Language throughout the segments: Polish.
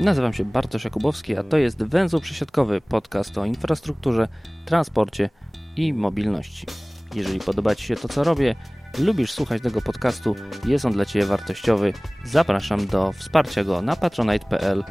Nazywam się Bartosz Jakubowski, a to jest Węzeł Przesiadkowy, podcast o infrastrukturze, transporcie i mobilności. Jeżeli podoba Ci się to, co robię, lubisz słuchać tego podcastu, jest on dla Ciebie wartościowy, zapraszam do wsparcia go na patronite.pl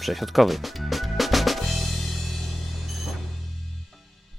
przesiadkowy.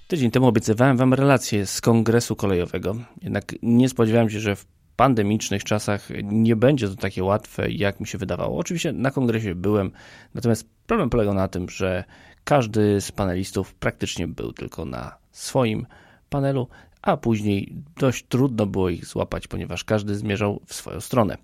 Tydzień temu obiecywałem Wam relację z kongresu kolejowego, jednak nie spodziewałem się, że w pandemicznych czasach nie będzie to takie łatwe, jak mi się wydawało. Oczywiście na kongresie byłem, natomiast problem polegał na tym, że każdy z panelistów praktycznie był tylko na swoim panelu, a później dość trudno było ich złapać, ponieważ każdy zmierzał w swoją stronę.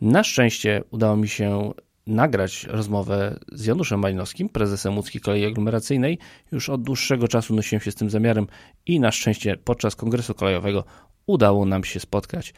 Na szczęście udało mi się nagrać rozmowę z Januszem Malinowskim, prezesem łódzkiej kolei aglomeracyjnej. Już od dłuższego czasu nosiłem się z tym zamiarem i na szczęście podczas kongresu kolejowego udało nam się spotkać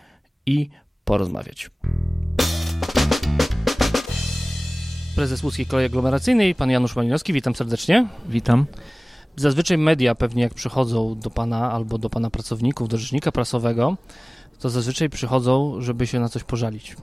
i porozmawiać. Prezes Łódzkiej Kolei Aglomeracyjnej, pan Janusz Malinowski, witam serdecznie. Witam. Zazwyczaj media pewnie jak przychodzą do pana albo do pana pracowników, do rzecznika prasowego, to zazwyczaj przychodzą, żeby się na coś pożalić.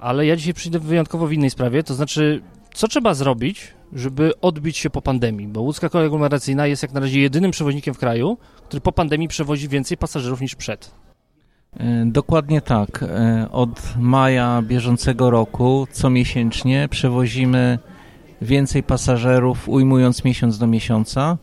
Ale ja dzisiaj przyjdę wyjątkowo w innej sprawie, to znaczy, co trzeba zrobić, żeby odbić się po pandemii? Bo łódzka kolej aglomeracyjna jest jak na razie jedynym przewoźnikiem w kraju, który po pandemii przewozi więcej pasażerów niż przed. E, dokładnie tak. E, od maja bieżącego roku co miesięcznie przewozimy więcej pasażerów, ujmując miesiąc do miesiąca,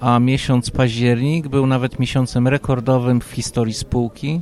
a miesiąc październik był nawet miesiącem rekordowym w historii spółki.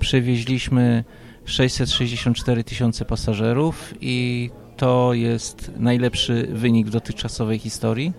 Przewieźliśmy 664 tysiące pasażerów i to jest najlepszy wynik w dotychczasowej historii.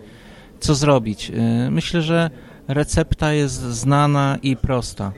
Co zrobić? E, myślę, że recepta jest znana i prosta.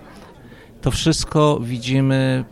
To wszystko widzimy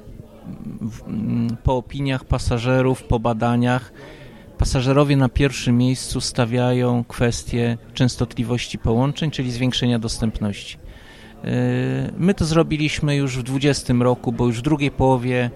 po opiniach pasażerów, po badaniach. Pasażerowie na pierwszym miejscu stawiają kwestię częstotliwości połączeń, czyli zwiększenia dostępności. Yy, my to zrobiliśmy już w 2020 roku, bo już w drugiej połowie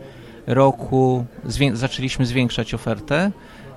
roku zwię zaczęliśmy zwiększać ofertę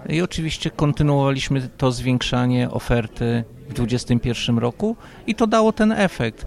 i oczywiście kontynuowaliśmy to zwiększanie oferty w 2021 roku i to dało ten efekt.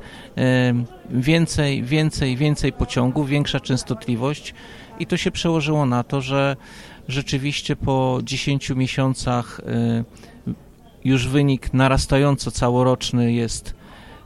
Więcej, więcej, więcej pociągów, większa częstotliwość i to się przełożyło na to, że rzeczywiście po 10 miesiącach już wynik narastająco całoroczny jest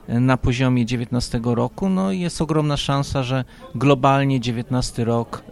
na poziomie 19 roku, no i jest ogromna szansa, że globalnie 19 rok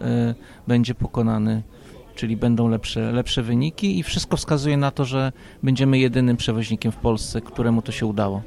będzie pokonany czyli będą lepsze, lepsze wyniki i wszystko wskazuje na to, że będziemy jedynym przewoźnikiem w Polsce, któremu to się udało.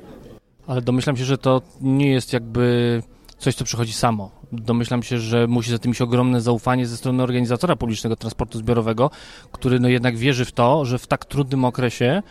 Ale domyślam się, że to nie jest jakby coś, co przychodzi samo. Domyślam się, że musi za tym iść ogromne zaufanie ze strony organizatora publicznego transportu zbiorowego, który no jednak wierzy w to, że w tak trudnym okresie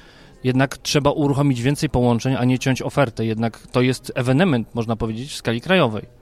jednak trzeba uruchomić więcej połączeń, a nie ciąć ofertę. Jednak to jest ewenement, można powiedzieć, w skali krajowej.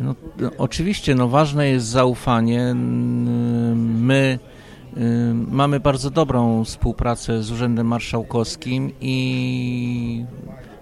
No, oczywiście, no ważne jest zaufanie. My mamy bardzo dobrą współpracę z Urzędem Marszałkowskim i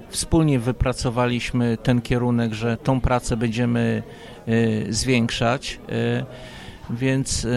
wspólnie wypracowaliśmy ten kierunek, że tą pracę będziemy y, zwiększać. Y, więc y,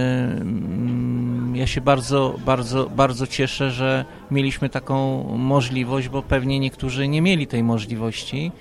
ja się bardzo, bardzo, bardzo cieszę, że mieliśmy taką możliwość, bo pewnie niektórzy nie mieli tej możliwości.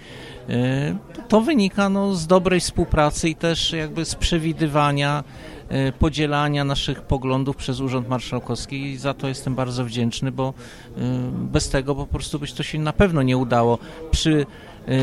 To wynika no, z dobrej współpracy i też jakby z przewidywania, e, podzielania naszych poglądów przez Urząd Marszałkowski i za to jestem bardzo wdzięczny, bo e, bez tego po prostu byś to się na pewno nie udało. Przy e,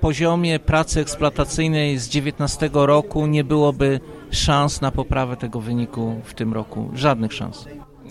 poziomie pracy eksploatacyjnej z 19 roku nie byłoby szans na poprawę tego wyniku w tym roku. Żadnych szans.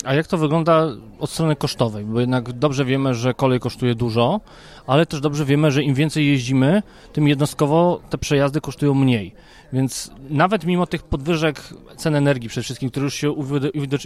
A jak to wygląda od strony kosztowej? Bo jednak dobrze wiemy, że kolej kosztuje dużo, ale też dobrze wiemy, że im więcej jeździmy, tym jednostkowo te przejazdy kosztują mniej. Więc nawet mimo tych podwyżek cen energii przede wszystkim, które już się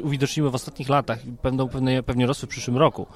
uwidoczniły w ostatnich latach i będą pewnie, pewnie rosły w przyszłym roku,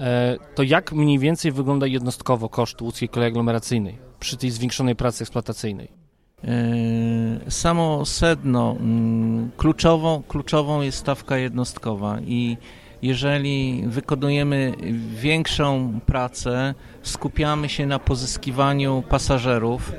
e, to jak mniej więcej wygląda jednostkowo koszt łódzkiej kolei aglomeracyjnej przy tej zwiększonej pracy eksploatacyjnej? E, samo sedno, mm, kluczową, kluczową jest stawka jednostkowa i jeżeli wykonujemy większą pracę, skupiamy się na pozyskiwaniu pasażerów,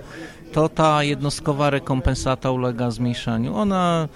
to ta jednostkowa rekompensata ulega zmniejszaniu. Ona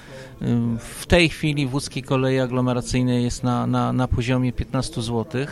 y, w tej chwili w łódzkiej kolei aglomeracyjnej jest na, na, na poziomie 15 zł y,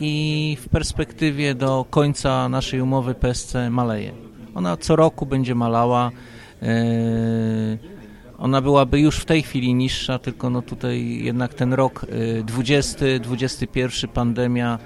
i w perspektywie do końca naszej umowy PSC maleje. Ona co roku będzie malała. ona byłaby już w tej chwili niższa, tylko no tutaj jednak ten rok 20, 21 pandemia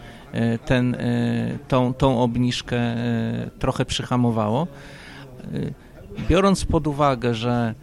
ten, tą, tą obniżkę trochę przyhamowało. Biorąc pod uwagę, że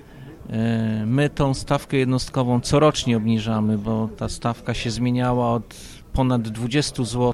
my tą stawkę jednostkową corocznie obniżamy, bo ta stawka się zmieniała od ponad 20 zł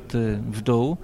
w dół,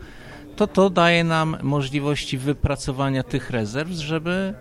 to to daje nam możliwości wypracowania tych rezerw, żeby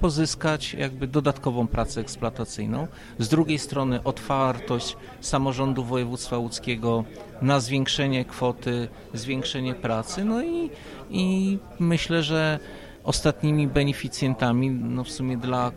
pozyskać jakby dodatkową pracę eksploatacyjną. Z drugiej strony otwartość samorządu województwa łódzkiego na zwiększenie kwoty, zwiększenie pracy, no i, i myślę, że ostatnimi beneficjentami, no w sumie dla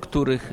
których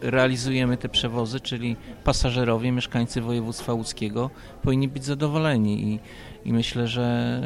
realizujemy te przewozy, czyli pasażerowie, mieszkańcy województwa łódzkiego, powinni być zadowoleni i, i myślę, że,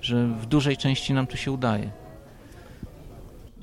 że w dużej części nam to się udaje.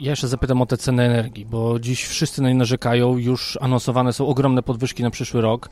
Ja jeszcze zapytam o te ceny energii, bo dziś wszyscy narzekają, już anonsowane są ogromne podwyżki na przyszły rok.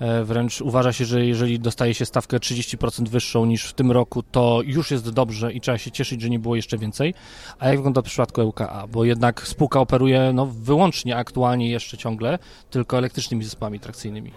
E, wręcz uważa się, że jeżeli dostaje się stawkę 30% wyższą niż w tym roku, to już jest dobrze i trzeba się cieszyć, że nie było jeszcze więcej. A jak wygląda w przypadku ŁKA? Bo jednak spółka operuje no, wyłącznie aktualnie jeszcze ciągle tylko elektrycznymi zespołami trakcyjnymi.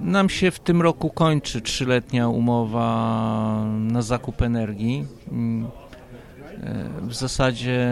Nam się w tym roku kończy trzyletnia umowa na zakup energii. W zasadzie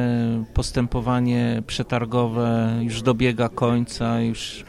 postępowanie przetargowe już dobiega końca, już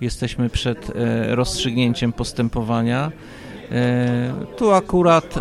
jesteśmy przed e, rozstrzygnięciem postępowania. E, tu akurat e,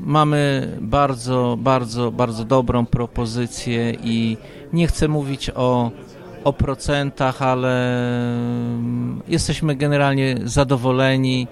mamy bardzo, bardzo, bardzo dobrą propozycję i nie chcę mówić o, o procentach, ale jesteśmy generalnie zadowoleni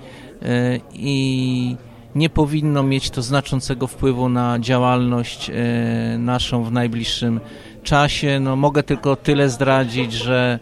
i nie powinno mieć to znaczącego wpływu na działalność e, naszą w najbliższym czasie. No, mogę tylko tyle zdradzić, że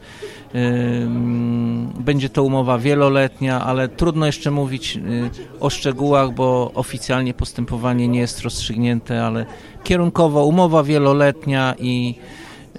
będzie to umowa wieloletnia, ale trudno jeszcze mówić e, o szczegółach, bo oficjalnie postępowanie nie jest rozstrzygnięte, ale kierunkowo umowa wieloletnia i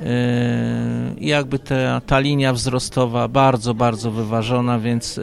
e, jakby ta, ta linia wzrostowa bardzo, bardzo wyważona, więc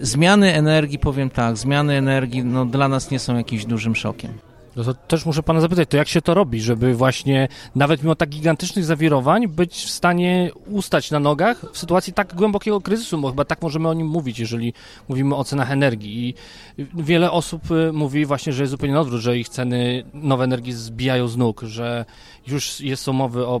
zmiany energii, powiem tak, zmiany energii no, dla nas nie są jakimś dużym szokiem. No to też muszę pana zapytać, to jak się to robi, żeby właśnie nawet mimo tak gigantycznych zawirowań być w stanie ustać na nogach w sytuacji tak głębokiego kryzysu, bo chyba tak możemy o nim mówić, jeżeli mówimy o cenach energii. I wiele osób y, mówi właśnie, że jest zupełnie odwrót, że ich ceny nowe energii zbijają z nóg, że już jest są mowy o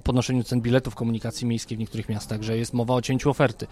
podnoszeniu cen biletów komunikacji miejskiej w niektórych miastach, że jest mowa o cięciu oferty.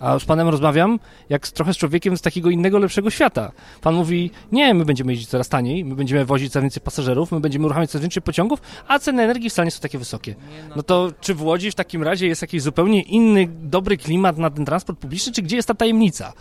A z panem rozmawiam jak trochę z człowiekiem z takiego innego, lepszego świata. Pan mówi, nie, my będziemy jeździć coraz taniej, my będziemy wozić coraz więcej pasażerów, my będziemy uruchamiać coraz więcej pociągów, a ceny energii wcale nie są takie wysokie. No. to czy w Łodzi w takim razie jest jakiś zupełnie inny, dobry klimat na ten transport publiczny, czy gdzie jest ta tajemnica?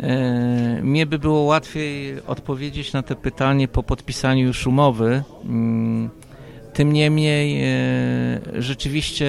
E, mnie by było łatwiej odpowiedzieć na to pytanie po podpisaniu już umowy. Mm, tym niemniej e, rzeczywiście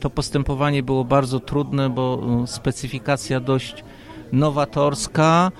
to postępowanie było bardzo trudne, bo e, specyfikacja dość nowatorska,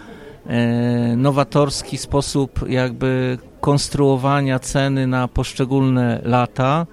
nowatorski sposób jakby konstruowania ceny na poszczególne lata,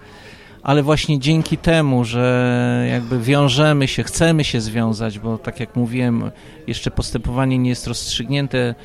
ale właśnie dzięki temu, że jakby wiążemy się, chcemy się związać, bo tak jak mówiłem, jeszcze postępowanie nie jest rozstrzygnięte,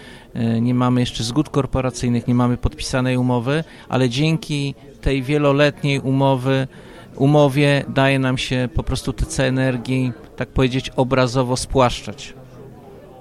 nie mamy jeszcze zgód korporacyjnych, nie mamy podpisanej umowy, ale dzięki tej wieloletniej umowy, umowie daje nam się po prostu te ceny energii, tak powiedzieć, obrazowo spłaszczać.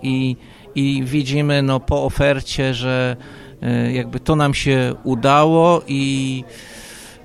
I, i widzimy no, po ofercie, że e, jakby to nam się udało i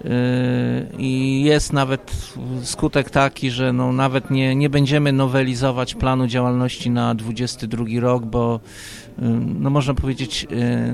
e, i jest nawet skutek taki, że no nawet nie, nie będziemy nowelizować planu działalności na 22 rok, bo e, no można powiedzieć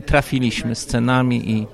trafiliśmy z cenami i,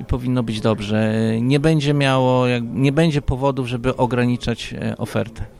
i powinno być dobrze. Nie będzie miało, nie będzie powodów, żeby ograniczać ofertę.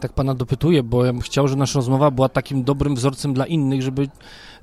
Tak pana dopytuję, bo ja bym chciał, żeby nasza rozmowa była takim dobrym wzorcem dla innych, żeby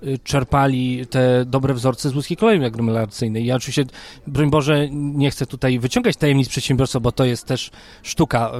Y, czerpali te dobre wzorce z łódzkiej kolei aglomeracyjnej. Ja oczywiście, broń Boże, nie chcę tutaj wyciągać tajemnic przedsiębiorstwa, bo to jest też sztuka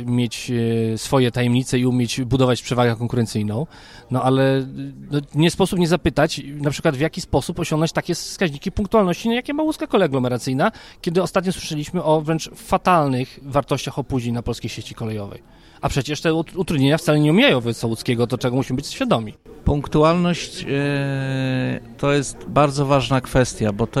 y, mieć y, swoje tajemnice i umieć budować przewagę konkurencyjną, no ale no, nie sposób nie zapytać, na przykład w jaki sposób osiągnąć takie wskaźniki punktualności, no, jakie ma łódzka kolej aglomeracyjna, kiedy ostatnio słyszeliśmy o wręcz fatalnych wartościach opóźnień na polskiej sieci kolejowej. A przecież te utrudnienia wcale nie omijają łódzkiego, to czego musimy być świadomi. Punktualność e, to jest bardzo ważna kwestia, bo to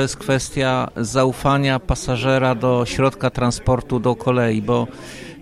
jest kwestia zaufania pasażera do środka transportu, do kolei, bo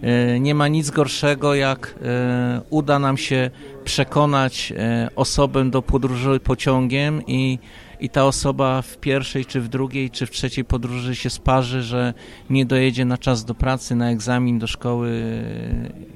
e, nie ma nic gorszego, jak e, uda nam się przekonać osobę do podróży pociągiem i i ta osoba w pierwszej, czy w drugiej, czy w trzeciej podróży się sparzy, że nie dojedzie na czas do pracy, na egzamin, do szkoły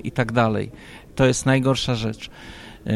i tak dalej. To jest najgorsza rzecz. E,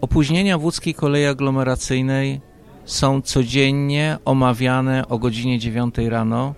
opóźnienia w łódzkiej kolei aglomeracyjnej są codziennie omawiane o godzinie 9 rano.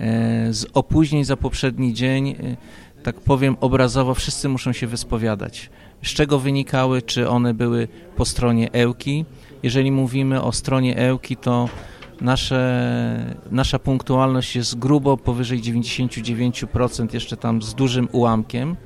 E, z opóźnień za poprzedni dzień, e, tak powiem obrazowo, wszyscy muszą się wyspowiadać. Z czego wynikały, czy one były po stronie Ełki. Jeżeli mówimy o stronie Ełki, to nasze, nasza punktualność jest grubo powyżej 99%, jeszcze tam z dużym ułamkiem.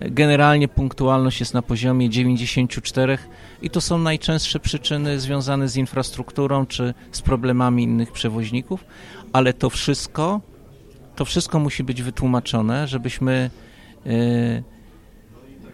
Generalnie punktualność jest na poziomie 94 i to są najczęstsze przyczyny związane z infrastrukturą czy z problemami innych przewoźników, ale to wszystko, to wszystko musi być wytłumaczone, żebyśmy e,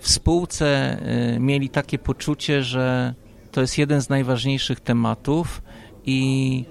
w spółce e, mieli takie poczucie, że to jest jeden z najważniejszych tematów i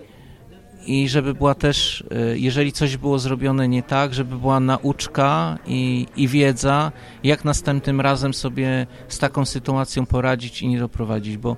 i żeby była też, e, jeżeli coś było zrobione nie tak, żeby była nauczka i, i wiedza, jak następnym razem sobie z taką sytuacją poradzić i nie doprowadzić, bo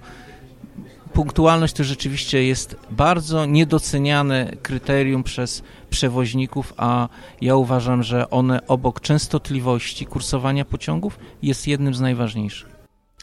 punktualność to rzeczywiście jest bardzo niedoceniane kryterium przez przewoźników, a ja uważam, że one obok częstotliwości kursowania pociągów jest jednym z najważniejszych.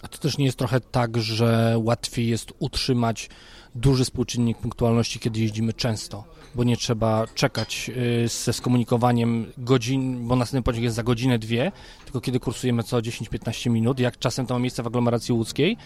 A to też nie jest trochę tak, że łatwiej jest utrzymać duży współczynnik punktualności, kiedy jeździmy często, bo nie trzeba czekać y, ze skomunikowaniem godzin, bo następny pociąg jest za godzinę, dwie, tylko kiedy kursujemy co 10-15 minut, jak czasem to ma miejsce w aglomeracji łódzkiej,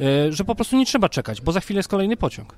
y, że po prostu nie trzeba czekać, bo za chwilę jest kolejny pociąg.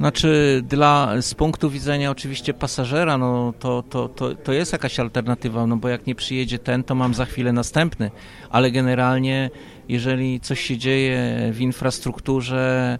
Znaczy, dla, z punktu widzenia oczywiście pasażera, no to, to, to, to jest jakaś alternatywa, no bo jak nie przyjedzie ten, to mam za chwilę następny, ale generalnie, jeżeli coś się dzieje w infrastrukturze,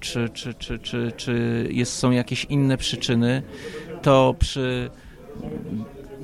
czy, czy, czy, czy, czy jest, są jakieś inne przyczyny, to przy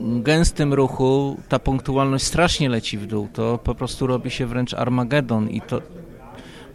gęstym ruchu ta punktualność strasznie leci w dół. To po prostu robi się wręcz Armagedon i to,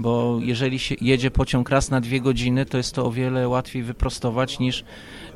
bo jeżeli się jedzie pociąg raz na dwie godziny, to jest to o wiele łatwiej wyprostować niż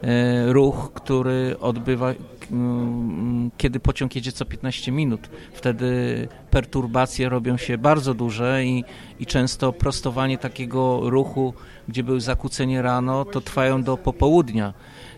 e, ruch, który odbywa, mm, kiedy pociąg jedzie co 15 minut. Wtedy perturbacje robią się bardzo duże i, i często prostowanie takiego ruchu, gdzie były zakłócenie rano, to trwają do popołudnia.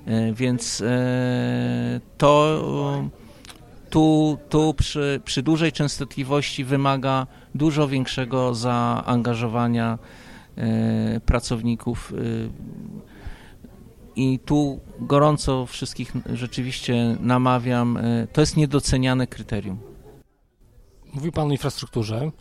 E, więc e, to tu, tu przy, przy dużej częstotliwości wymaga dużo większego zaangażowania e, pracowników. E, I tu gorąco wszystkich rzeczywiście namawiam, e, to jest niedoceniane kryterium. Mówił Pan o infrastrukturze.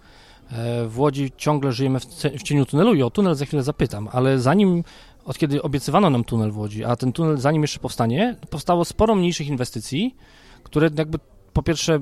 W Łodzi ciągle żyjemy w cieniu tunelu i o tunel za chwilę zapytam, ale zanim od kiedy obiecywano nam tunel w Łodzi, a ten tunel zanim jeszcze powstanie, powstało sporo mniejszych inwestycji, które jakby po pierwsze,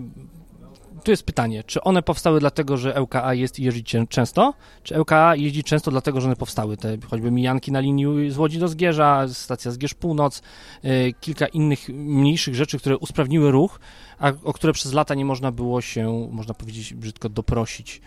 tu jest pytanie, czy one powstały dlatego, że LKA jest i jeździ często, czy LKA jeździ często dlatego, że one powstały, te choćby mijanki na linii z Łodzi do Zgierza, stacja Zgierz Północ, yy, kilka innych mniejszych rzeczy, które usprawniły ruch, a o które przez lata nie można było się, można powiedzieć brzydko, doprosić.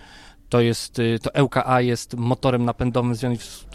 To jest, yy, to LKA jest motorem napędowym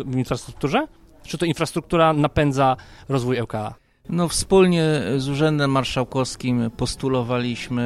w infrastrukturze? Czy to infrastruktura napędza rozwój LKA? No, wspólnie z Urzędem Marszałkowskim postulowaliśmy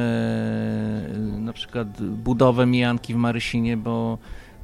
e, na przykład budowę mijanki w Marysinie, bo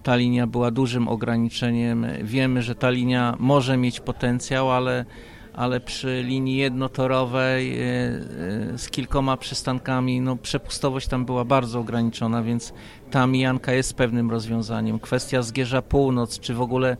ta linia była dużym ograniczeniem. Wiemy, że ta linia może mieć potencjał, ale, ale przy linii jednotorowej e, e, z kilkoma przystankami, no przepustowość tam była bardzo ograniczona, więc ta mijanka jest pewnym rozwiązaniem. Kwestia Zgierza Północ, czy w ogóle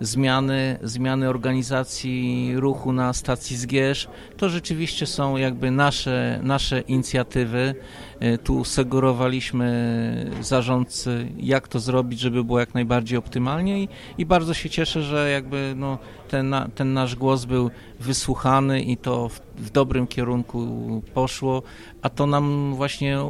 zmiany, zmiany organizacji ruchu na stacji Zgierz, to rzeczywiście są jakby nasze, nasze inicjatywy. E, tu sugerowaliśmy zarządcy, jak to zrobić, żeby było jak najbardziej optymalnie i, i bardzo się cieszę, że jakby no, ten, ten nasz głos był wysłuchany i to w, w dobrym kierunku poszło, a to nam właśnie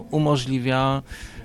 umożliwia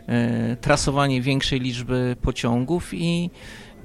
e, trasowanie większej liczby pociągów i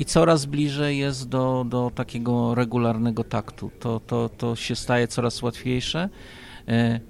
i coraz bliżej jest do, do takiego regularnego taktu. To, to, to się staje coraz łatwiejsze.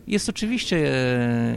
Jest oczywiście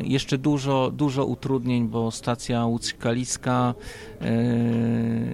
jeszcze dużo, dużo utrudnień, bo stacja Łódź-Kaliska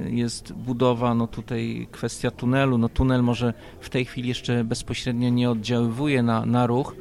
jest budowa, no tutaj kwestia tunelu, no tunel może w tej chwili jeszcze bezpośrednio nie oddziaływuje na, na ruch,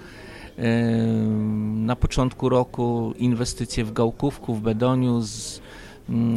na początku roku inwestycje w Gałkówku, w Bedoniu z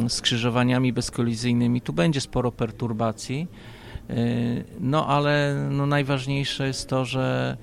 skrzyżowaniami bezkolizyjnymi. Tu będzie sporo perturbacji, e, no ale no najważniejsze jest to, że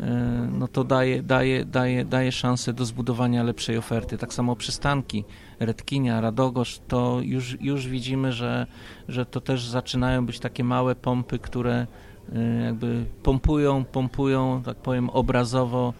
e, no to daje, daje, daje, daje szansę do zbudowania lepszej oferty. Tak samo przystanki Redkinia, Radogosz, to już, już widzimy, że, że to też zaczynają być takie małe pompy, które Y, jakby pompują, pompują, tak powiem, obrazowo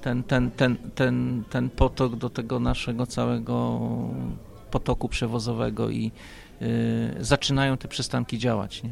ten, ten, ten, ten, ten potok do tego naszego całego potoku przewozowego i y, zaczynają te przystanki działać. Nie?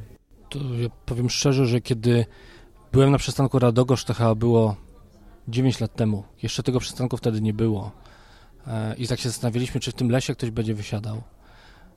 To ja powiem szczerze, że kiedy byłem na przystanku Radogosz, to chyba było 9 lat temu. Jeszcze tego przystanku wtedy nie było. E, I tak się zastanawialiśmy, czy w tym lesie ktoś będzie wysiadał.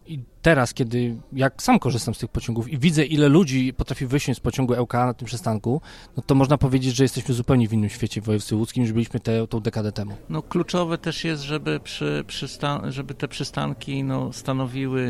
I teraz, kiedy jak sam korzystam z tych pociągów i widzę, ile ludzi potrafi wysiąść z pociągu LKA na tym przystanku, no to można powiedzieć, że jesteśmy zupełnie w innym świecie w województwie łódzkim, niż byliśmy te, tą dekadę temu. No kluczowe też jest, żeby, przy, przystan- żeby te przystanki no, stanowiły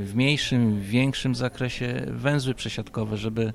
w mniejszym, w większym zakresie węzły przesiadkowe, żeby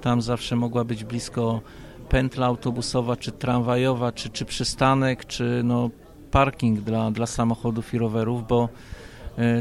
tam zawsze mogła być blisko pętla autobusowa, czy tramwajowa, czy, czy przystanek, czy no, parking dla, dla samochodów i rowerów, bo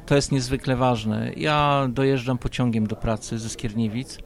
to jest niezwykle ważne. Ja dojeżdżam pociągiem do pracy ze Skierniewic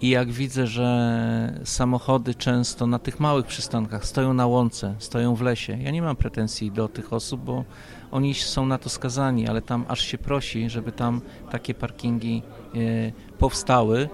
i jak widzę, że samochody często na tych małych przystankach stoją na łące, stoją w lesie, ja nie mam pretensji do tych osób, bo oni są na to skazani, ale tam aż się prosi, żeby tam takie parkingi e, powstały,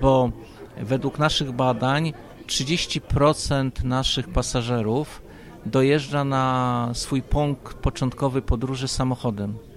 bo według naszych badań 30% naszych pasażerów dojeżdża na swój punkt początkowy podróży samochodem.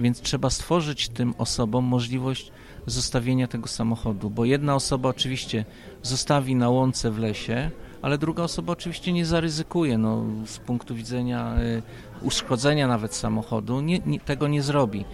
Więc trzeba stworzyć tym osobom możliwość zostawienia tego samochodu, bo jedna osoba oczywiście zostawi na łące w lesie, ale druga osoba oczywiście nie zaryzykuje, no, z punktu widzenia y, uszkodzenia nawet samochodu, nie, nie, tego nie zrobi.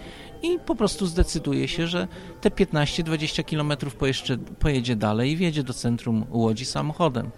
I po prostu zdecyduje się, że te 15-20 km pojedzie, pojedzie dalej i wjedzie do centrum Łodzi samochodem.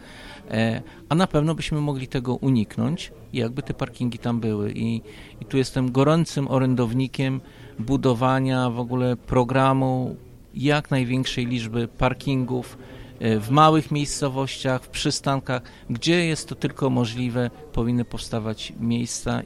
E, a na pewno byśmy mogli tego uniknąć, jakby te parkingi tam były. I, i tu jestem gorącym orędownikiem budowania w ogóle programu jak największej liczby parkingów e, w małych miejscowościach, w przystankach, gdzie jest to tylko możliwe, powinny powstawać miejsca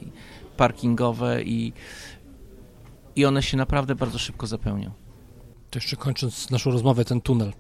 parkingowe i, i one się naprawdę bardzo szybko zapełnią. To jeszcze kończąc naszą rozmowę, ten tunel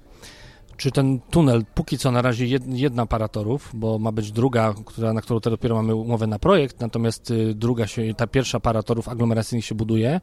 czy ten tunel, póki co na razie jedna paratorów, bo ma być druga, która, na którą teraz dopiero mamy umowę na projekt, natomiast y, druga się, ta pierwsza paratorów aglomeracyjnych się buduje.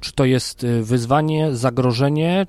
Czy to jest y, wyzwanie, zagrożenie?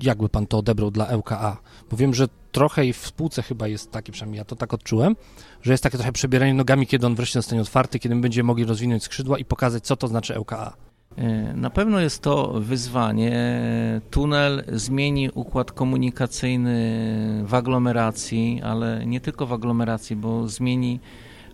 Jakby pan to odebrał dla ŁKA? Bo wiem, że trochę i w spółce chyba jest takie, przynajmniej ja to tak odczułem, że jest takie trochę przebieranie nogami, kiedy on wreszcie zostanie otwarty, kiedy będziemy mogli rozwinąć skrzydła i pokazać, co to znaczy ŁKA. E, na pewno jest to wyzwanie. Tunel zmieni układ komunikacyjny w aglomeracji, ale nie tylko w aglomeracji, bo zmieni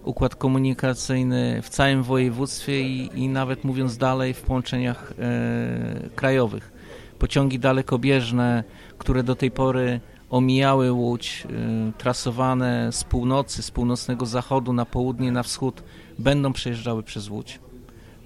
układ komunikacyjny w całym województwie i, i nawet mówiąc dalej w połączeniach e, krajowych. Pociągi dalekobieżne, które do tej pory omijały Łódź, e, trasowane z północy, z północnego zachodu na południe, na wschód, będą przejeżdżały przez Łódź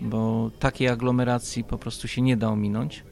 bo takiej aglomeracji po prostu się nie da ominąć.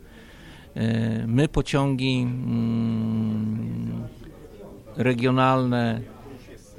E, my pociągi mm, regionalne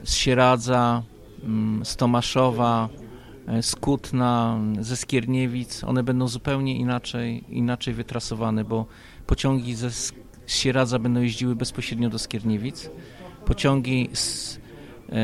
z Sieradza, mm, z Tomaszowa, e, z Kutna, ze Skierniewic, one będą zupełnie inaczej, inaczej wytrasowane, bo pociągi ze Sieradza będą jeździły bezpośrednio do Skierniewic, pociągi z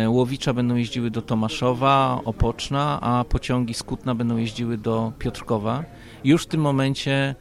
Łowicza będą jeździły do Tomaszowa, Opoczna, a pociągi z Kutna będą jeździły do Piotrkowa. Już w tym momencie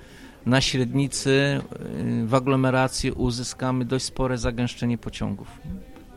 na średnicy e, w aglomeracji uzyskamy dość spore zagęszczenie pociągów,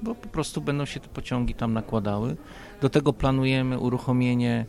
bo po prostu będą się te pociągi tam nakładały. Do tego planujemy uruchomienie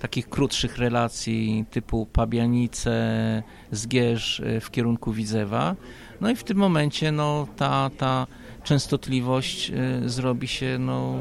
takich krótszych relacji typu Pabianice, Zgierz e, w kierunku Widzewa. No i w tym momencie no, ta, ta częstotliwość y, zrobi się no,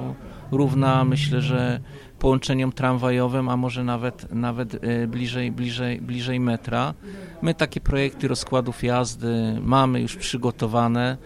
równa, myślę, że połączeniom tramwajowym, a może nawet, nawet y, bliżej, bliżej, bliżej metra. My takie projekty rozkładów jazdy mamy już przygotowane.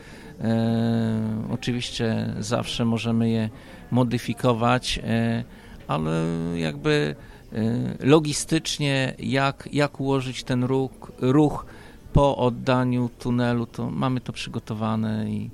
E, oczywiście zawsze możemy je modyfikować, e, ale jakby e, logistycznie, jak, jak ułożyć ten ruch, ruch po oddaniu tunelu, to mamy to przygotowane i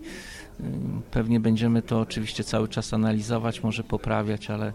pewnie będziemy to oczywiście cały czas analizować, może poprawiać, ale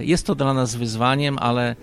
jest to dla nas wyzwaniem, ale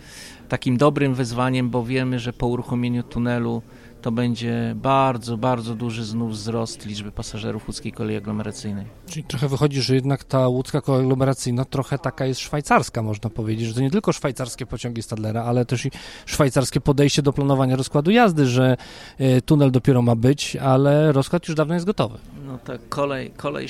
takim dobrym wyzwaniem, bo wiemy, że po uruchomieniu tunelu to będzie bardzo, bardzo duży znów wzrost liczby pasażerów łódzkiej kolei aglomeracyjnej. Czyli trochę wychodzi, że jednak ta łódzka kolej aglomeracyjna trochę taka jest szwajcarska, można powiedzieć, że to nie tylko szwajcarskie pociągi Stadlera, ale też i szwajcarskie podejście do planowania rozkładu jazdy, że e, tunel dopiero ma być, ale rozkład już dawno jest gotowy. No tak, kolej, kolej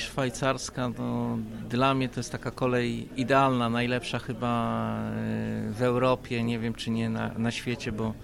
szwajcarska, no, dla mnie to jest taka kolej idealna, najlepsza chyba e, w Europie, nie wiem czy nie na, na świecie, bo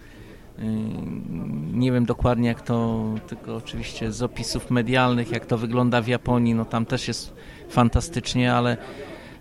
nie wiem dokładnie jak to, tylko oczywiście z opisów medialnych, jak to wygląda w Japonii, no tam też jest fantastycznie, ale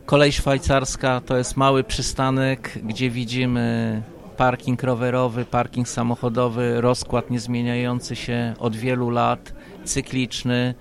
kolej szwajcarska to jest mały przystanek, gdzie widzimy parking rowerowy, parking samochodowy, rozkład niezmieniający się od wielu lat, cykliczny,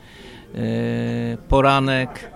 yy, poranek,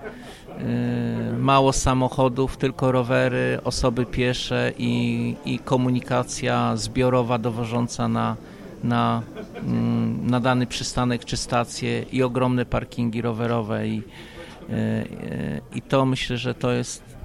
mało samochodów, tylko rowery, osoby piesze i, i komunikacja zbiorowa dowożąca na, na, mm, na dany przystanek czy stację i ogromne parkingi rowerowe i, y, y, i to myślę, że to jest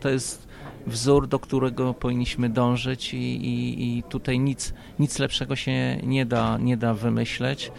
to jest wzór, do którego powinniśmy dążyć i, i, i tutaj nic, nic lepszego się nie da, nie da wymyśleć.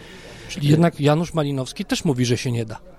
Czyli jednak Janusz Malinowski też mówi, że się nie da.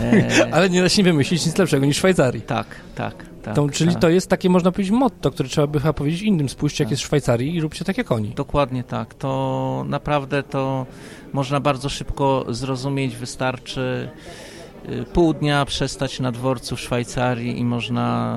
E... Ale nie da się wymyślić nic lepszego niż Szwajcarii. Tak, tak. tak to, czyli tak. to jest takie, można powiedzieć, motto, które trzeba by chyba powiedzieć innym. Spójrzcie, tak. jak jest w Szwajcarii i róbcie tak jak oni. Dokładnie tak. To naprawdę to można bardzo szybko zrozumieć. Wystarczy y, pół dnia przestać na dworcu w Szwajcarii i można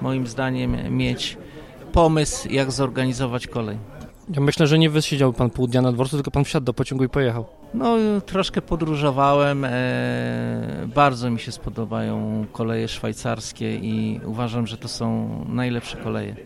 y, moim zdaniem mieć pomysł, jak zorganizować kolej. Ja myślę, że nie wysiedział pan pół dnia na dworcu, tylko pan wsiadł do pociągu i pojechał. No, troszkę podróżowałem. E, bardzo mi się spodobają koleje szwajcarskie i uważam, że to są najlepsze koleje.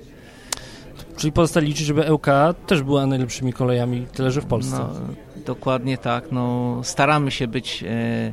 Czyli pozostaje liczyć, żeby ŁK też była najlepszymi kolejami, tyle że w Polsce. No, dokładnie tak. No, staramy się być e,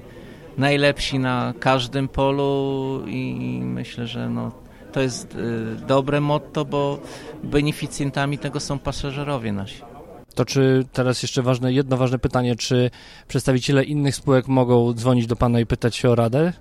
najlepsi na każdym polu i myślę, że no, to jest e, dobre motto, bo beneficjentami tego są pasażerowie nasi. To czy teraz jeszcze ważne, jedno ważne pytanie, czy przedstawiciele innych spółek mogą dzwonić do Pana i pytać się o radę?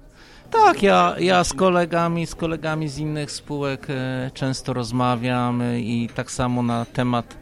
Tak, ja, ja z kolegami, z kolegami z innych spółek e, często rozmawiam i tak samo na temat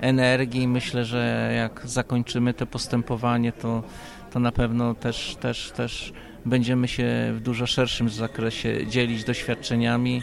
energii. Myślę, że jak zakończymy to postępowanie, to, to na pewno też, też, też będziemy się w dużo szerszym zakresie dzielić doświadczeniami.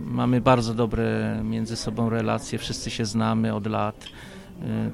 Mamy bardzo dobre między sobą relacje, wszyscy się znamy od lat.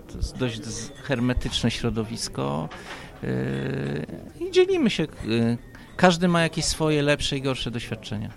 To jest dość hermetyczne środowisko i dzielimy się. Każdy ma jakieś swoje lepsze i gorsze doświadczenia.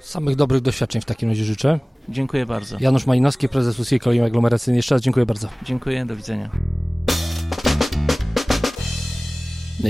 Samych dobrych doświadczeń w takim razie życzę. Dziękuję bardzo. Janusz Malinowski, prezes Łódzkiej Kolei Aglomeracyjnej. Jeszcze raz dziękuję bardzo. Dziękuję, do widzenia.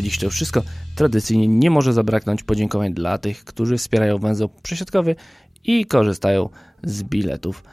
Dziś to wszystko. Tradycyjnie nie może zabraknąć podziękowań dla tych, którzy wspierają węzeł przesiadkowy i korzystają z biletów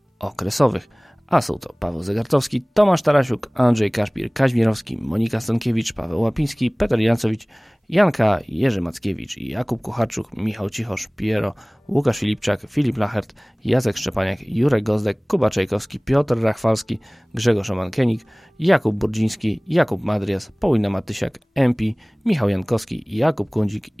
okresowych. A są to Paweł Zegartowski, Tomasz Tarasiuk, Andrzej Kaszpir, Kaźmirowski, Monika Stankiewicz, Paweł Łapiński, Peter Jancowicz, Janka Jerzy Mackiewicz, Jakub Kucharczuk, Michał Cichosz, Piero, Łukasz Filipczak, Filip Lachert, Jacek Szczepaniak, Jurek Gozdek, Kuba Czajkowski, Piotr Rachwalski, Grzegorz Omankienik, Jakub Burdziński, Jakub Madrias, Paulina Matysiak, MP, Michał Jankowski, Jakub Kundzik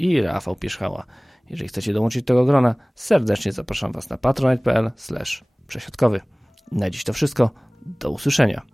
i Rafał Pierzchała. Jeżeli chcecie dołączyć do tego grona, serdecznie zapraszam Was na patronite.pl. Na dziś to wszystko. Do usłyszenia.